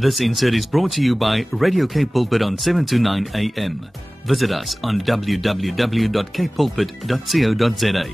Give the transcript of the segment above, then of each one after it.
This insert is brought to you by Radio K Pulpit on 7 to 9 a.m. Visit us on www.kpulpit.co.za.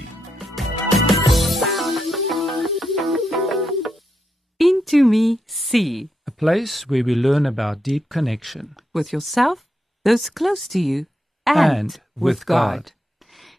Into Me See a place where we learn about deep connection with yourself, those close to you, and, And with God.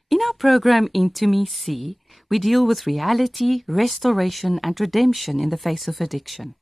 In our program Into Me See, we deal with reality, restoration, and redemption in the face of addiction.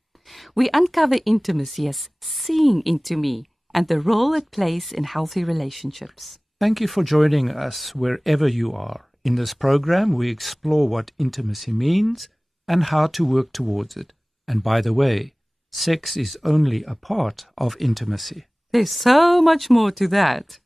We uncover intimacy as seeing into me and the role it plays in healthy relationships. Thank you for joining us wherever you are. In this program, we explore what intimacy means and how to work towards it. And by the way, sex is only a part of intimacy. There's so much more to that.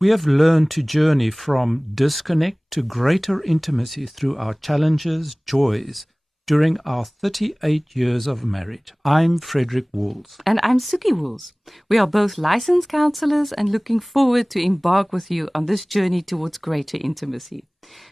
We have learned to journey from disconnect to greater intimacy through our challenges, joys, during our 38 years of marriage. I'm Frederick Wools. And I'm Suki Wools. We are both licensed counselors and looking forward to embark with you on this journey towards greater intimacy.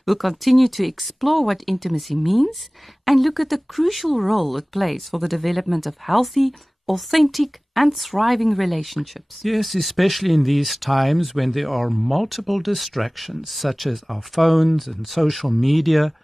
We'll continue to explore what intimacy means and look at the crucial role it plays for the development of healthy, authentic, and thriving relationships. Yes, especially in these times when there are multiple distractions, such as our phones and social media,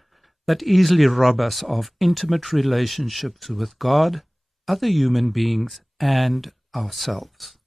that easily rob us of intimate relationships with God, other human beings, and ourselves.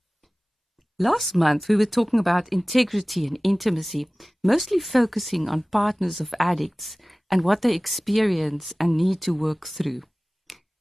Last month, we were talking about integrity and intimacy, mostly focusing on partners of addicts and what they experience and need to work through.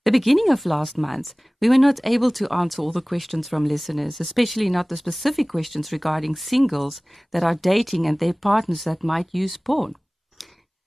The beginning of last month, we were not able to answer all the questions from listeners, especially not the specific questions regarding singles that are dating and their partners that might use porn.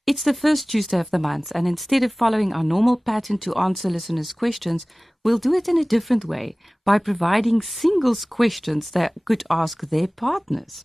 It's the first Tuesday of the month, and instead of following our normal pattern to answer listeners' questions, we'll do it in a different way by providing singles questions that could ask their partners.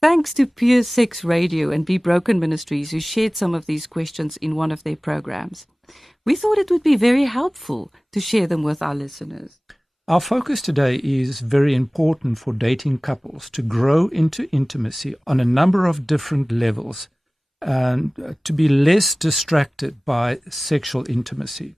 Thanks to Pure Sex Radio and Be Broken Ministries, who shared some of these questions in one of their programs. We thought it would be very helpful to share them with our listeners. Our focus today is very important for dating couples to grow into intimacy on a number of different levels and uh, to be less distracted by sexual intimacy.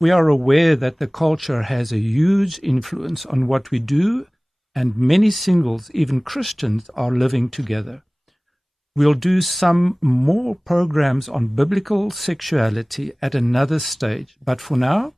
We are aware that the culture has a huge influence on what we do, and many singles, even Christians, are living together. We'll do some more programs on biblical sexuality at another stage, but for now,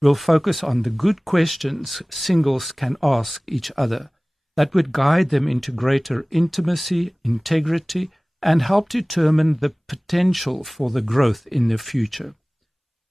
we'll focus on the good questions singles can ask each other that would guide them into greater intimacy, integrity, and help determine the potential for the growth in the future.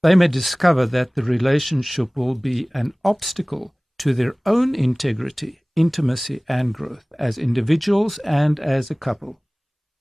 They may discover that the relationship will be an obstacle to their own integrity, intimacy, and growth as individuals and as a couple.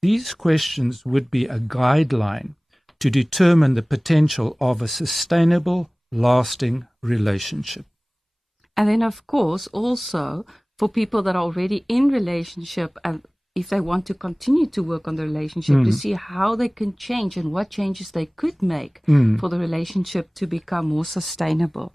These questions would be a guideline to determine the potential of a sustainable, lasting relationship. And then, of course, also for people that are already in relationship and if they want to continue to work on the relationship Mm. to see how they can change and what changes they could make Mm. for the relationship to become more sustainable.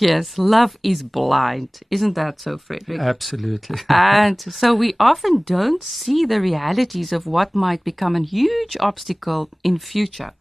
Yes, love is blind. Isn't that so, Frederick? Absolutely. and so we often don't see the realities of what might become a huge obstacle in future.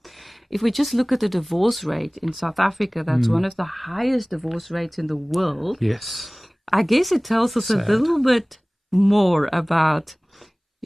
If we just look at the divorce rate in South Africa, that's one of the highest divorce rates in the world. yes. I guess it tells us a little bit more about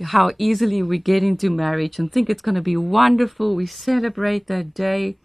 how easily we get into marriage and think it's going to be wonderful. We celebrate that day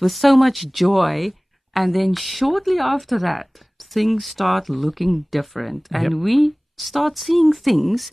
with so much joy. And then shortly after that, things start looking different. And Yep. we start seeing things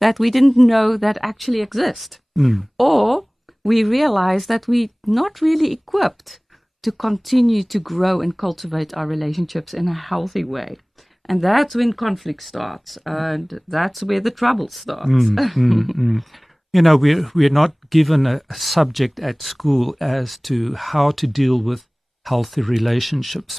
that we didn't know that actually exist. Mm. Or we realize that we're not really equipped to continue to grow and cultivate our relationships in a healthy way. And that's when conflict starts, and that's where the trouble starts. Mm, mm, mm. You know, we're, we're not given a, a subject at school as to how to deal with healthy relationships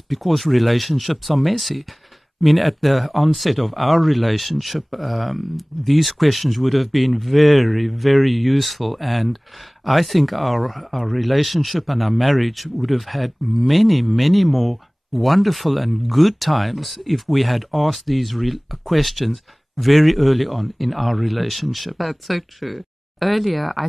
because relationships are messy. I mean, at the onset of our relationship, um, these questions would have been very, very useful. And I think our, our relationship and our marriage would have had many, many more wonderful and good times if we had asked these re- questions very early on in our relationship. That's so true. Earlier, I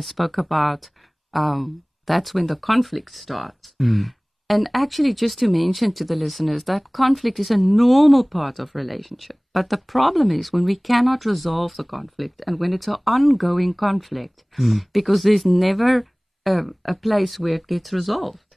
spoke about um, that's when the conflict starts. Mm. And actually, just to mention to the listeners that conflict is a normal part of relationship. But the problem is when we cannot resolve the conflict and when it's an ongoing conflict, mm. because there's never a, a place where it gets resolved.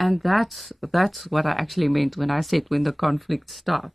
And that's that's what I actually meant when I said when the conflict starts.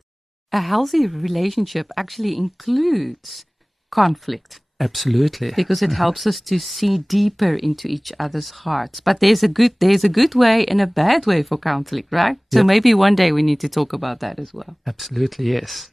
A healthy relationship actually includes conflict. Absolutely. Because it helps us to see deeper into each other's hearts. But there's a good there's a good way and a bad way for conflict, right? So yep. maybe one day we need to talk about that as well. Absolutely, yes.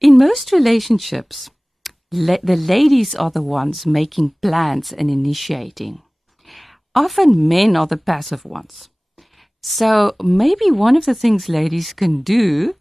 In most relationships, la- the ladies are the ones making plans and initiating. Often men are the passive ones. So maybe one of the things ladies can do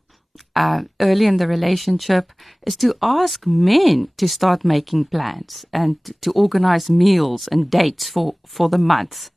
uh, early in the relationship is to ask men to start making plans and to organize meals and dates for, for the month.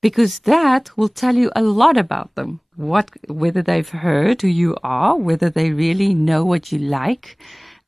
Because that will tell you a lot about them. What, whether they've heard who you are, whether they really know what you like,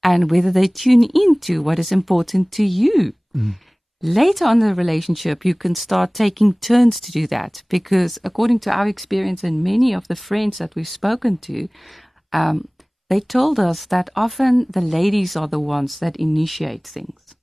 and whether they tune into what is important to you. Mm. Later on in the relationship, you can start taking turns to do that because, according to our experience and many of the friends that we've spoken to, um, they told us that often the ladies are the ones that initiate things.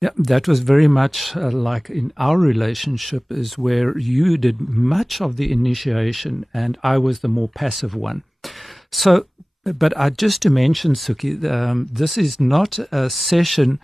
Yeah, that was very much uh, like in our relationship, is where you did much of the initiation and I was the more passive one. So, but uh, just to mention, Suki, um, this is not a session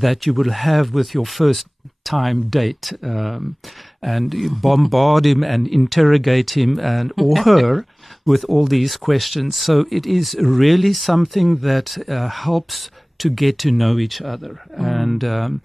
that you will have with your first time date um, and bombard him and interrogate him and or her with all these questions. So it is really something that uh, helps to get to know each other. Mm. and um,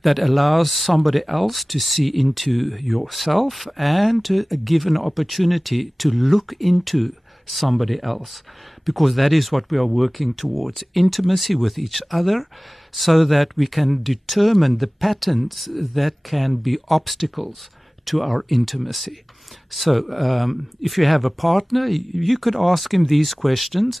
that allows somebody else to see into yourself and to give an opportunity to look into somebody else because that is what we are working towards intimacy with each other so that we can determine the patterns that can be obstacles to our intimacy. So, um, if you have a partner, you could ask him these questions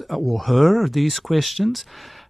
or her these questions,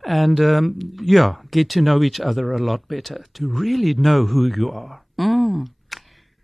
and um, yeah, get to know each other a lot better to really know who you are. Mm.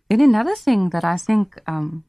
Then another thing that I think um,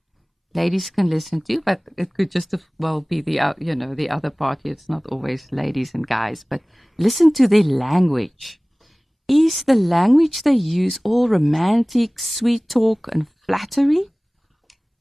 ladies can listen to, but it could just as well be the uh, you know the other party. It's not always ladies and guys, but listen to their language. Is the language they use all romantic, sweet talk, and flattery?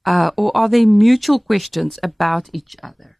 Uh, or are they mutual questions about each other?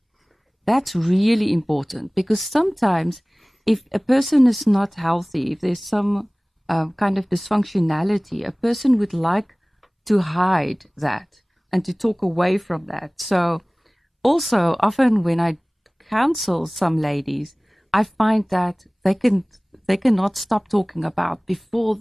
That's really important because sometimes if a person is not healthy, if there's some uh, kind of dysfunctionality, a person would like to hide that and to talk away from that. So, also, often when I counsel some ladies, I find that they can they cannot stop talking about before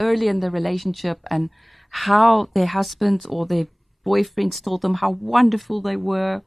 early in the relationship and how their husbands or their boyfriends told them how wonderful they were.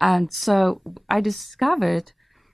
And so I discovered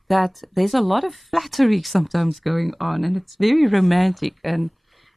that there's a lot of flattery sometimes going on and it's very romantic. And,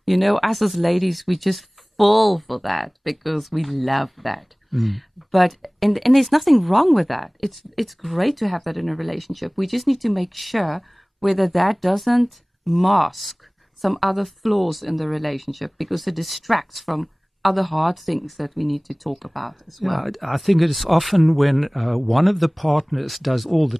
you know, us as ladies, we just fall for that because we love that. Mm. But and and there's nothing wrong with that. It's it's great to have that in a relationship. We just need to make sure whether that doesn't mask some other flaws in the relationship because it distracts from other hard things that we need to talk about as well. Yeah, I think it's often when uh, one of the partners does all the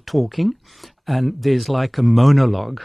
talking and there's like a monologue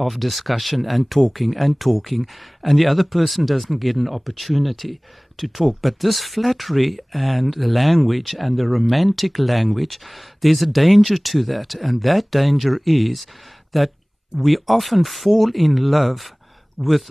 of discussion and talking and talking, and the other person doesn't get an opportunity to talk. But this flattery and the language and the romantic language, there's a danger to that. And that danger is that we often fall in love with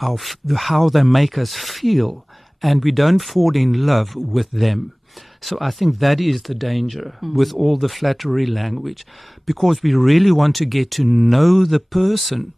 our, how they make us feel, and we don't fall in love with them. So I think that is the danger mm. with all the flattery language because we really want to get to know the person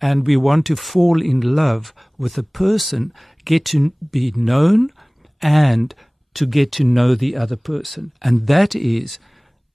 and we want to fall in love with the person, get to be known and to get to know the other person. And that is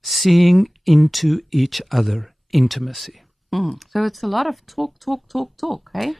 seeing into each other intimacy. Mm. So it's a lot of talk, talk, talk, talk, hey?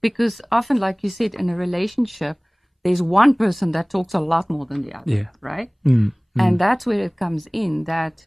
Because often, like you said, in a relationship, there's one person that talks a lot more than the other, yeah. right? Mm, mm. And that's where it comes in that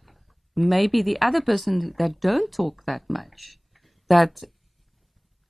maybe the other person that don't talk that much, that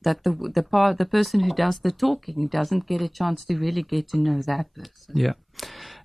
that the the part the person who does the talking doesn't get a chance to really get to know that person. Yeah.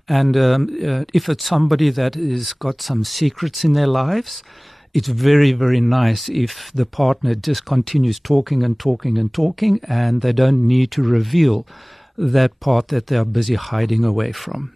And um, uh, if it's somebody that has got some secrets in their lives, it's very, very nice if the partner just continues talking and talking and talking and they don't need to reveal that part that they are busy hiding away from.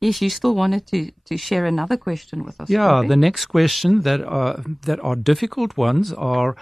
Yes, you still wanted to, to share another question with us. Yeah, the next question that are that are difficult ones are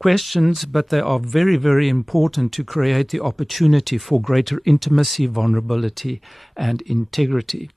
questions, but they are very, very important to create the opportunity for greater intimacy, vulnerability, and integrity.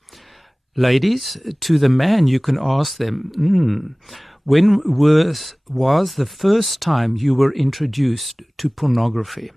Ladies, to the man, you can ask them, mm, when was, was the first time you were introduced to pornography?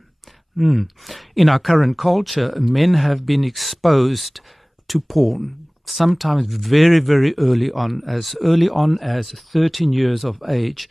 Mm. In our current culture, men have been exposed to porn, sometimes very, very early on, as early on as 13 years of age.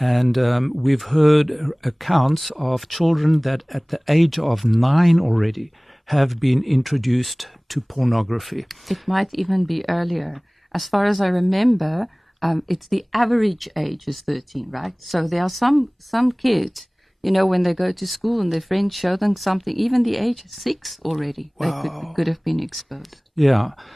And um, we've heard accounts of children that at the age of nine already have been introduced to pornography. It might even be earlier. As far as I remember, um, it's the average age is 13, right? So there are some some kids, you know, when they go to school and their friends show them something, even the age of six already, wow. they could, could have been exposed. Yeah.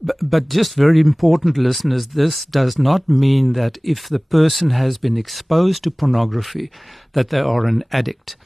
But, but just very important, listeners, this does not mean that if the person has been exposed to pornography, that they are an addict.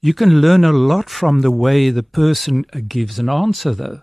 You can learn a lot from the way the person gives an answer, though.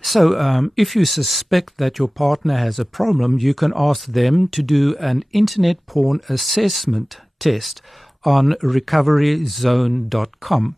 So, um, if you suspect that your partner has a problem, you can ask them to do an internet porn assessment test on recoveryzone.com.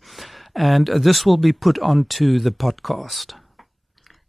And this will be put onto the podcast.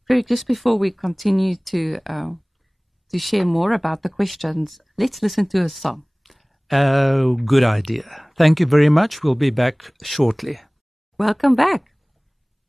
Very just before we continue to uh, to share more about the questions, let's listen to a song. Oh, good idea. Thank you very much. We'll be back shortly. Welcome back.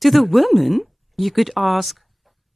To the woman, you could ask,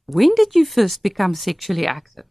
when did you first become sexually active?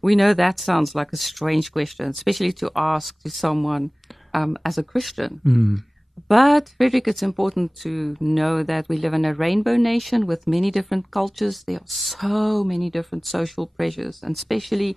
We know that sounds like a strange question, especially to ask to someone um, as a Christian. Mm. But, Frederick, it's important to know that we live in a rainbow nation with many different cultures. There are so many different social pressures, and especially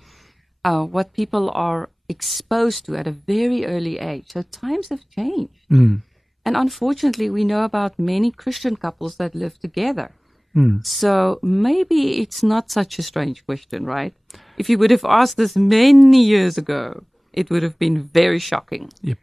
uh, what people are exposed to at a very early age. So, times have changed. Mm. And unfortunately, we know about many Christian couples that live together. Mm. So, maybe it's not such a strange question, right? If you would have asked this many years ago, it would have been very shocking. Yep.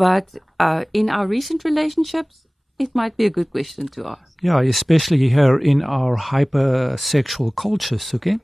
But uh, in our recent relationships, it might be a good question to ask. Yeah, especially here in our hypersexual cultures, okay?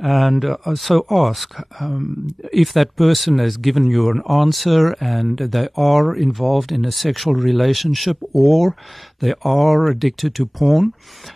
And uh, so ask um, if that person has given you an answer and they are involved in a sexual relationship or they are addicted to porn,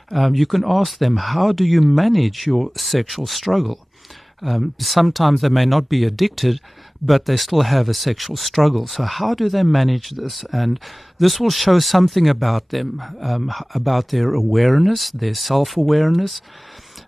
um, you can ask them, how do you manage your sexual struggle? Um, sometimes they may not be addicted, but they still have a sexual struggle. So, how do they manage this? And this will show something about them, um, about their awareness, their self awareness,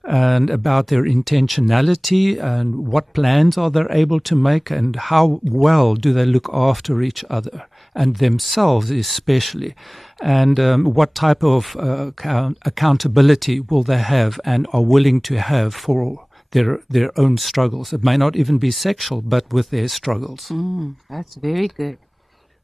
and about their intentionality and what plans are they able to make, and how well do they look after each other and themselves, especially. And um, what type of uh, account- accountability will they have and are willing to have for their their own struggles. It may not even be sexual, but with their struggles. Mm, that's very good,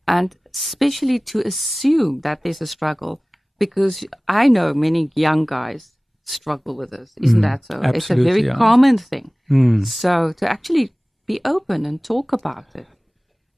and especially to assume that there's a struggle, because I know many young guys struggle with this. Isn't mm, that so? It's a very yeah. common thing. Mm. So to actually be open and talk about it.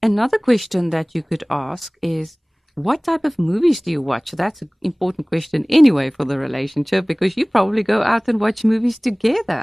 Another question that you could ask is. What type of movies do you watch? That's an important question anyway for the relationship because you probably go out and watch movies together.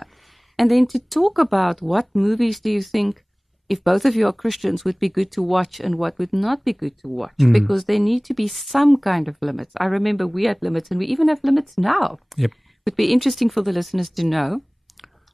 And then to talk about what movies do you think, if both of you are Christians, would be good to watch and what would not be good to watch? Mm. Because there need to be some kind of limits. I remember we had limits and we even have limits now. Yep. It would be interesting for the listeners to know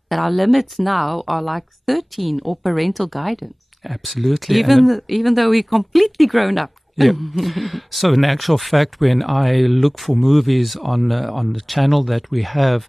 that our limits now are like 13 or parental guidance. Absolutely. Even, the, even though we're completely grown up. Yeah. so, in actual fact, when I look for movies on uh, on the channel that we have,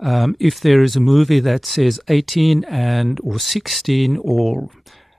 um, if there is a movie that says 18 and or 16 or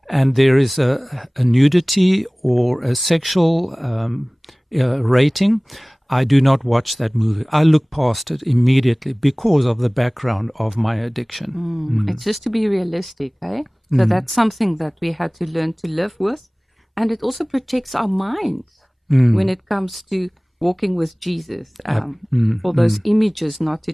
and there is a, a nudity or a sexual um, uh, rating, I do not watch that movie. I look past it immediately because of the background of my addiction. Mm. Mm. It's just to be realistic, eh? So mm. that's something that we had to learn to live with. And it also protects our minds mm. when it comes to walking with Jesus, um, mm, for those images not to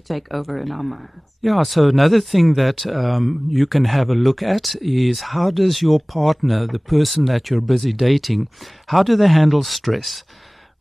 take over in our minds. Yeah, so another thing that um, you can have a look at is how does your partner, the person that you're busy dating, how do they handle stress?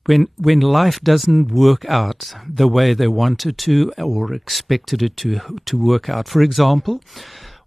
When, when life doesn't work out the way they wanted to or expected it to, to work out. For example,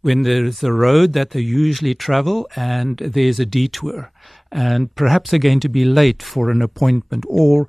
when there's a road that they usually travel and there's a detour, and perhaps they're going to be late for an appointment, or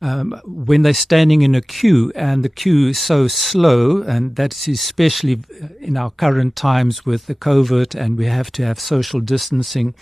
um, when they're standing in a queue and the queue is so slow, and that's especially in our current times with the COVID and we have to have social distancing.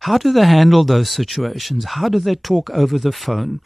How do they handle those situations? How do they talk over the phone?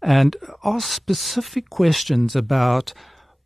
And ask specific questions about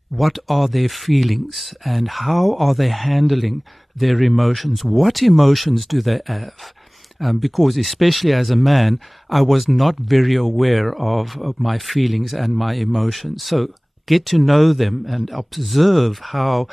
what are their feelings and how are they handling their emotions? What emotions do they have? Um, because, especially as a man, I was not very aware of, of my feelings and my emotions. So, get to know them and observe how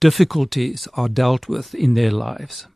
difficulties are dealt with in their lives.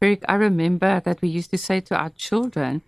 Eric, I remember that we used to say to our children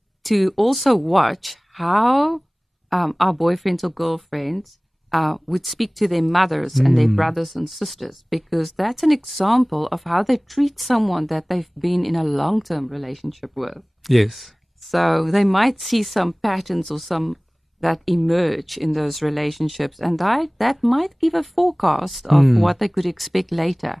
to also watch how um, our boyfriends or girlfriends uh, would speak to their mothers and their hmm. brothers and sisters, because that's an example of how they treat someone that they've been in a long term relationship with. Yes. So they might see some patterns or some that emerge in those relationships, and that, that might give a forecast of hmm. what they could expect later.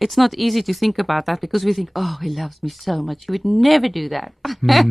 It's not easy to think about that because we think, oh, he loves me so much. He would never do that. Hmm.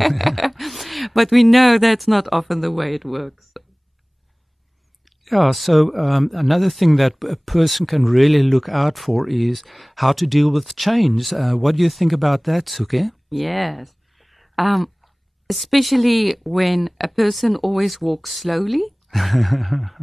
but we know that's not often the way it works. Yeah, so um, another thing that a person can really look out for is how to deal with change. Uh, what do you think about that, Suke? Yes. Um, especially when a person always walks slowly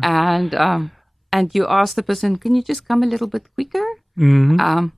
and um, and you ask the person, can you just come a little bit quicker? Um,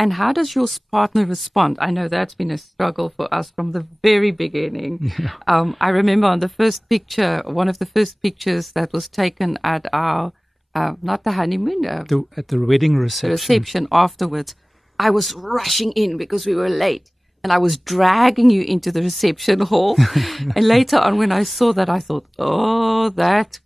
and how does your partner respond? I know that's been a struggle for us from the very beginning. Um, I remember on the first picture, one of the first pictures that was taken at our, uh, not the honeymoon, uh, The, at the wedding the reception. reception afterwards, I was rushing in because we were late. And I was dragging you into the reception hall. and later on, when I saw that, I thought, oh, that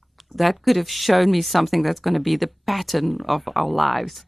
that could have shown me something that's going to be the pattern of our lives.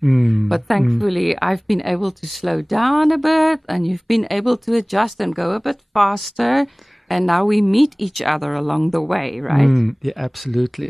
but thankfully, I've been able to slow down a bit, and you've been able to adjust and go a bit faster. And now we meet each other along the way, right? Mm, yeah, absolutely.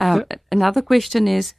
Um, Another question is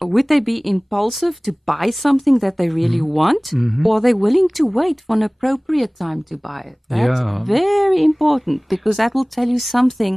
Would they be impulsive to buy something that they really Mm-hmm. want, or are they willing to wait for an appropriate time to buy it? That's Yeah. very important because that will tell you something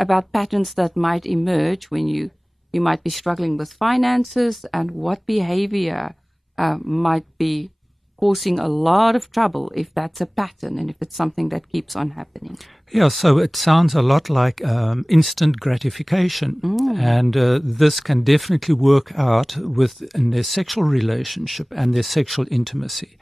about patterns that might emerge when you you might be struggling with finances and what behavior uh, might be causing a lot of trouble if that's a pattern and if it's something that keeps on happening. Yeah, so it sounds a lot like um, instant gratification, and uh, this can definitely work out with in their sexual relationship and their sexual intimacy.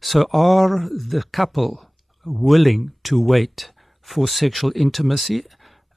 So, are the couple willing to wait for sexual intimacy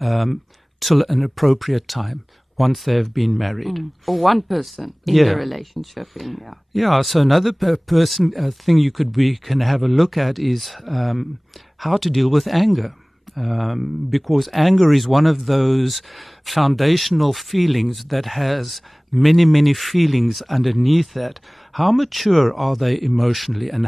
um, till an appropriate time once they have been married? Or one person in Yeah. the relationship. In, yeah. Yeah. So another per- person uh, thing you could we can have a look at is um, how to deal with anger, um, because anger is one of those foundational feelings that has many many feelings underneath that. How mature are they emotionally, and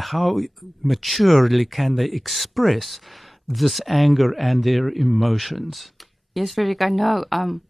how maturely can they express this anger and their emotions? Yes, Frederick, I know. Um,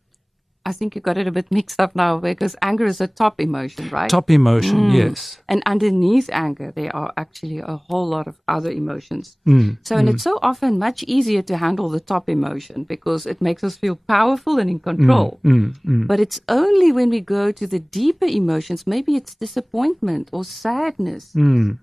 I think you got it a bit mixed up now because anger is a top emotion, right? Top emotion, yes. And underneath anger, there are actually a whole lot of other emotions. Mm, So, and it's so often much easier to handle the top emotion because it makes us feel powerful and in control. mm, mm. But it's only when we go to the deeper emotions, maybe it's disappointment or sadness. Mm.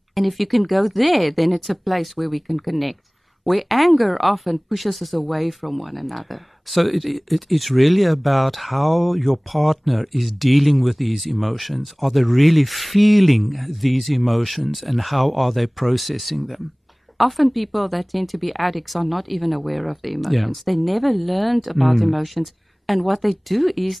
And if you can go there, then it's a place where we can connect, where anger often pushes us away from one another. So it, it, it's really about how your partner is dealing with these emotions. Are they really feeling these emotions and how are they processing them? Often people that tend to be addicts are not even aware of the emotions. They never learned about emotions. And what they do is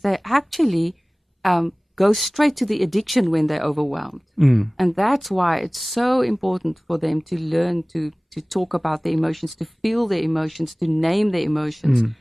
they actually um, go straight to the addiction when they're overwhelmed. Mm. And that's why it's so important for them to learn to, to talk about their emotions, to feel their emotions, to name their emotions. Mm.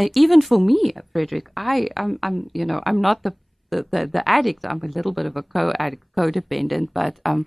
Uh, even for me, Frederick, I, I'm, I'm, you know, I'm not the, the, the, the addict. I'm a little bit of a co-addict, codependent, but um,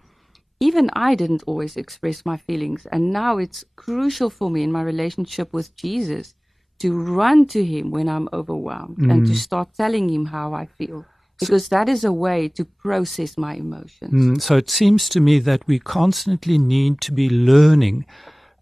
even I didn't always express my feelings. And now it's crucial for me in my relationship with Jesus to run to him when I'm overwhelmed and to start telling him how I feel. Because that is a way to process my emotions. Mm, so it seems to me that we constantly need to be learning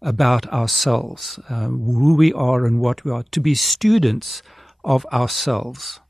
about ourselves, um, who we are and what we are, to be students of ourselves.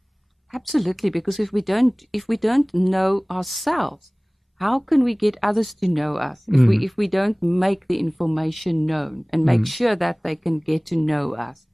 Absolutely, because if we don't if we don't know ourselves, how can we get others to know us if we if we don't make the information known and make sure that they can get to know us?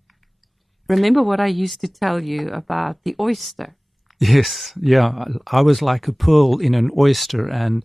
Remember what I used to tell you about the oyster. Yes, yeah. I was like a pearl in an oyster, and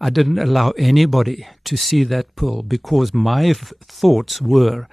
I didn't allow anybody to see that pearl because my f- thoughts were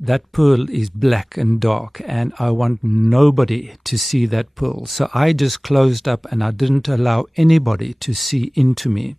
that pearl is black and dark, and I want nobody to see that pearl. So I just closed up and I didn't allow anybody to see into me.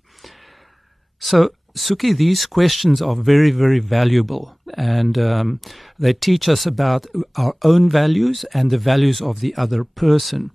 So, Suki, these questions are very, very valuable, and um, they teach us about our own values and the values of the other person.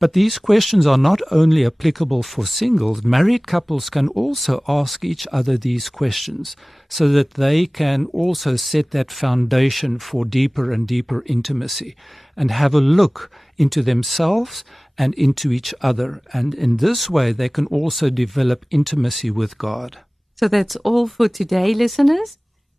But these questions are not only applicable for singles, married couples can also ask each other these questions so that they can also set that foundation for deeper and deeper intimacy and have a look into themselves and into each other. And in this way, they can also develop intimacy with God. So that's all for today, listeners.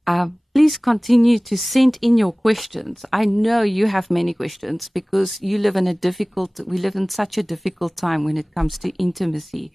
Um, please continue to send in your questions. I know you have many questions because you live in a difficult, we live in such a difficult time when it comes to intimacy.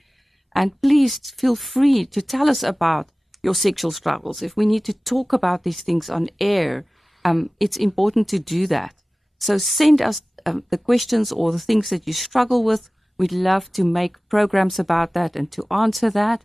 And please feel free to tell us about your sexual struggles. If we need to talk about these things on air, um, it's important to do that. So send us um, the questions or the things that you struggle with. We'd love to make programs about that and to answer that.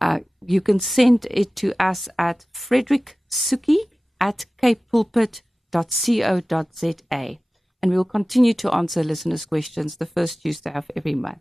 Uh, you can send it to us at Frederick Suki at capepulpit.co.za. And we'll continue to answer listeners' questions the first Tuesday of every month.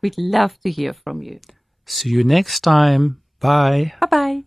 We'd love to hear from you. See you next time. Bye. Bye bye.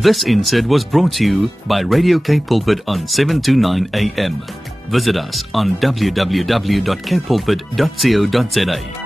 This insert was brought to you by Radio K Pulpit on 729 AM. Visit us on www.kpulpit.co.za.